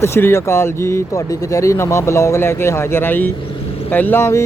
ਸਤਿ ਸ਼੍ਰੀ ਅਕਾਲ ਜੀ। ਤੁਹਾਡੀ ਕਚਹਿਰੀ ਨਵਾਂ ਬਲੌਗ ਲੈ ਕੇ ਹਾਜ਼ਰ ਆਈ ਪਹਿਲਾਂ ਵੀ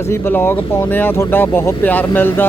ਅਸੀਂ ਬਲੌਗ ਪਾਉਂਦੇ ਆ ਤੁਹਾਡਾ ਬਹੁਤ ਪਿਆਰ ਮਿਲਦਾ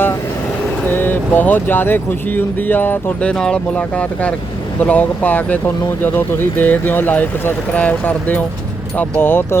ਤੇ ਬਹੁਤ ਜ਼ਿਆਦਾ ਖੁਸ਼ੀ ਹੁੰਦੀ ਆ ਤੁਹਾਡੇ ਨਾਲ ਮੁਲਾਕਾਤ ਕਰ ਬਲੌਗ ਪਾ ਕੇ ਤੁਹਾਨੂੰ। ਜਦੋਂ ਤੁਸੀਂ ਦੇਖਦੇ ਹੋ ਲਾਈਕ ਸਬਸਕ੍ਰਾਈਬ ਕਰਦੇ ਹੋ, ਤਾਂ ਬਹੁਤ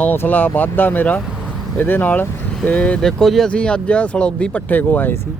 ਹੌਸਲਾ ਵੱਧਦਾ ਮੇਰਾ ਇਹਦੇ ਨਾਲ। ਤੇ ਦੇਖੋ ਜੀ, ਅਸੀਂ ਅੱਜ ਸਲੌਦੀ ਪੱਠੇ ਕੋ ਆਏ ਸੀ।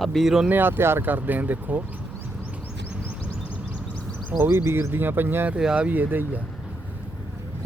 ਆ ਵੀਰ ਉਹਨੇ ਆ ਤਿਆਰ ਕਰਦੇ ਆ, ਦੇਖੋ। ਉਹ ਵੀ ਵੀਰ ਦੀਆਂ ਪਈਆਂ ਤੇ ਆ ਵੀ ਇਹਦੇ ਹੀ ਆ।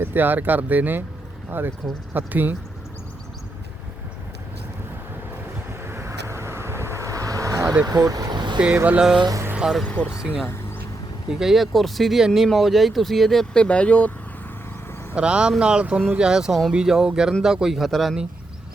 ਇਹ ਤਿਆਰ ਕਰਦੇ ਨੇ। ਆ ਦੇਖੋ ਹੱਥੀਂ। ਆ ਦੇਖੋ ਟੇਬਲ ਔਰ ਕੁਰਸੀਆਂ। ਠੀਕ ਹੈ ਜੀ, ਇਹ ਕੁਰਸੀ ਦੀ ਇੰਨੀ ਮੌਜ ਆਈ ਤੁਸੀਂ ਇਹਦੇ ਉੱਤੇ ਬਹਿ ਜਾਓ। ਆਰਾਮ ਨਾਲ ਤੁਹਾਨੂੰ ਚਾਹੇ ਸੌਂ ਵੀ ਜਾਓ ਗਿਰਨ ਦਾ ਕੋਈ ਖਤਰਾ ਨਹੀਂ।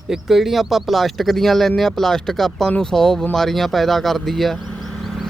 ਇੱਕ ਜਿਹੜੀਆਂ ਆਪਾਂ ਪਲਾਸਟਿਕ ਦੀਆਂ ਲੈਂਦੇ ਆ ਪਲਾਸਟਿਕ ਆਪਾਂ ਨੂੰ 100 ਬਿਮਾਰੀਆਂ ਪੈਦਾ ਕਰਦੀ ਆ।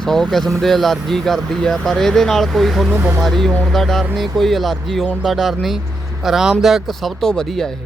100 ਕਿਸਮ ਦੇ ਅਲਰਜੀ ਕਰਦੀ ਆ, ਪਰ ਇਹਦੇ ਨਾਲ ਕੋਈ ਤੁਹਾਨੂੰ ਬਿਮਾਰੀ ਹੋਣ ਦਾ ਡਰ ਨਹੀਂ, ਕੋਈ ਅਲਰਜੀ ਹੋਣ ਦਾ ਡਰ ਨਹੀਂ। ਆਰਾਮਦਾਇਕ ਸਭ ਤੋਂ ਵਧੀਆ ਇਹ।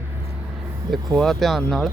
ਦੇਖੋ ਆ ਧਿਆਨ ਨਾਲ।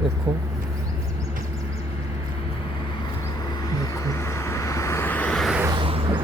ਦੇਖੋ।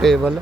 ਟੇਬਲ।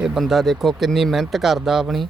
ਇਹ ਬੰਦਾ ਦੇਖੋ ਕਿੰਨੀ ਮਿਹਨਤ ਕਰਦਾ ਆਪਣੀ।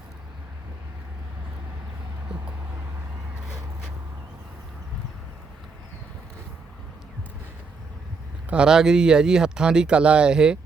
ਕਾਰਾਗਰੀ ਹੈ ਜੀ, ਹੱਥਾਂ ਦੀ ਕਲਾ ਹੈ ਇਹ।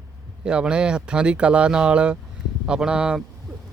ਇਹ ਆਪਣੇ ਹੱਥਾਂ ਦੀ ਕਲਾ ਨਾਲ ਆਪਣਾ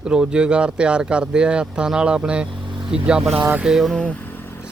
ਰੋਜ਼ਗਾਰ ਤਿਆਰ ਕਰਦੇ ਆ, ਹੱਥਾਂ ਨਾਲ ਆਪਣੇ ਚੀਜ਼ਾਂ ਬਣਾ ਕੇ ਉਹਨੂੰ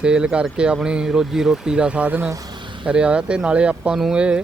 ਸੇਲ ਕਰਕੇ ਆਪਣੀ ਰੋਜੀ ਰੋਟੀ ਦਾ ਸਾਧਨ ਕਰਿਆ ਹੋਇਆ ਤੇ ਨਾਲੇ ਆਪਾਂ ਨੂੰ ਇਹ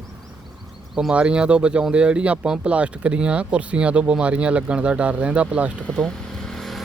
ਬਿਮਾਰੀਆਂ ਤੋਂ ਬਚਾਉਂਦੇ ਆ ਜਿਹੜੀ ਆਪਾਂ ਪਲਾਸਟਿਕ ਦੀਆਂ ਕੁਰਸੀਆਂ ਤੋਂ ਬਿਮਾਰੀਆਂ ਲੱਗਣ ਦਾ ਡਰ ਰਹਿੰਦਾ ਪਲਾਸਟਿਕ ਤੋਂ।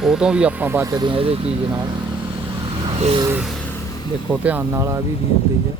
ਉਹ ਤੋਂ ਵੀ ਆਪਾਂ ਬਚਦੇ ਆ ਇਹਦੇ ਚੀਜ਼ ਨਾਲ। ਤੇ ਦੇਖੋ ਧਿਆਨ ਨਾਲ ਆ ਵੀ ਦੀਦੀ ਹੈ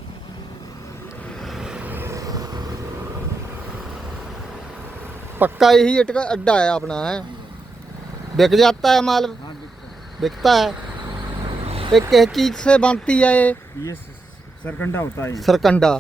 पक्का यही अड्डा है अपना है। बिक जाता है माल हाँ बिकता है। ये किस चीज़ से बनती है ये। ये सरकंडा होता है सरकंडा।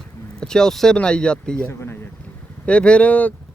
अच्छा उससे बनाई जाती है। बनाई जाती है। ये फिर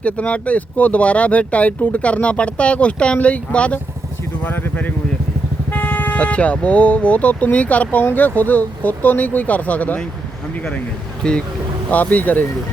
कितना इसको दोबारा फिर टाइट टूट करना पड़ता है कुछ टाइम ले हाँ, बाद? इसकी दोबारा रिपेयरिंग हो जाती है। अच्छा वो वो तो तुम ही कर पाओगे खुद खुद तो नहीं कोई कर सकता। नहीं हम भी करेंगे। ठीक आप ही करेंगे।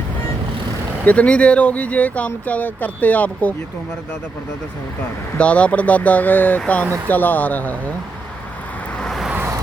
कितनी देर होगी ये काम चल करते आपको ये तो हमारे दादा परदादा से होता आ रहा है ਦਾਦਾ ਪੜਦਾਦਾ ਕੇ ਕੰਮ ਚਲਾ ਆ ਰਿਹਾ ਹੈ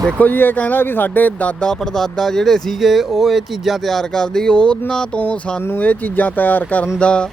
ਦੇਖੋ ਜੀ ਇਹ ਕਹਿੰਦਾ ਵੀ ਸਾਡੇ ਦਾਦਾ ਪੜਦਾਦਾ ਜਿਹੜੇ ਸੀਗੇ ਉਹ ਇਹ ਚੀਜ਼ਾਂ ਤਿਆਰ ਕਰਦੇ ਉਹਨਾਂ ਤੋਂ ਸਾਨੂੰ ਇਹ ਚੀਜ਼ਾਂ ਤਿਆਰ ਕਰਨ ਦਾ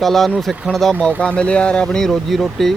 ਕਲਾ ਨੂੰ ਸਿੱਖਣ ਦਾ ਮੌਕਾ ਮਿਲਿਆ ਔਰ ਆਪਣੀ ਰੋਜੀ ਰੋਟੀ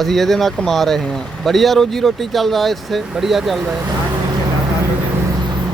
ਅਸੀਂ ਇਹਦੇ ਨਾਲ ਕਮਾ ਰਹੇ ਹਾਂ ਬੜੀਆ ਰੋਜੀ ਰੋਟੀ ਚੱਲ ਰਹਾ ਹੈ ਇਸਸੇ ਬੜੀਆ ਚੱਲ ਰਹਾ ਹੈ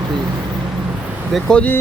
ਠੀਕ ਦੇਖੋ ਜੀ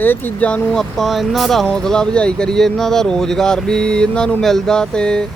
ਇਹ ਚੀਜ਼ਾਂ ਨੂੰ ਆਪਾਂ ਇਹਨਾਂ ਦਾ ਹੌਸਲਾ ਵਜਾਈ ਕਰੀਏ, ਇਹਨਾਂ ਦਾ ਰੋਜ਼ਗਾਰ ਵੀ ਇਹਨਾਂ ਨੂੰ ਮਿਲਦਾ ਤੇ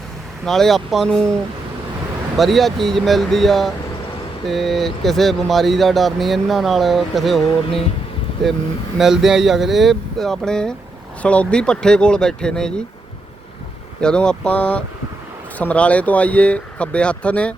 ਨਾਲੇ ਆਪਾਂ ਨੂੰ ਵਧੀਆ ਚੀਜ਼ ਮਿਲਦੀ ਆ ਤੇ ਕਿਸੇ ਬਿਮਾਰੀ ਦਾ ਡਰ ਨਹੀਂ, ਇਹਨਾਂ ਨਾਲ ਕਿਸੇ ਹੋਰ ਨਹੀਂ ਤੇ ਮ- ਮਿਲਦੇ ਆ ਜੀ ਅਗਲੇ। ਇਹ ਆਪਣੇ ਸਲੌਦੀ ਪੱਠੇ ਕੋਲ ਬੈਠੇ ਨੇ ਜੀ। ਜਦੋਂ ਆਪਾਂ ਸਮਰਾਲੇ ਤੋਂ ਆਈਏ, ਖੱਬੇ ਹੱਥ ਨੇ।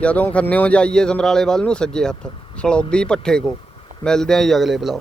ਜਦੋਂ ਖੰਨਿਓ ਜਾਈਏ ਸਮਰਾਲੇ ਵੱਲ ਨੂੰ, ਸੱਜੇ ਹੱਥ, ਸਲੌਦੀ ਪੱਠੇ ਕੋ ਮਿਲਦੇ ਆ ਜੀ ਅਗਲੇ ਬਲੌਗ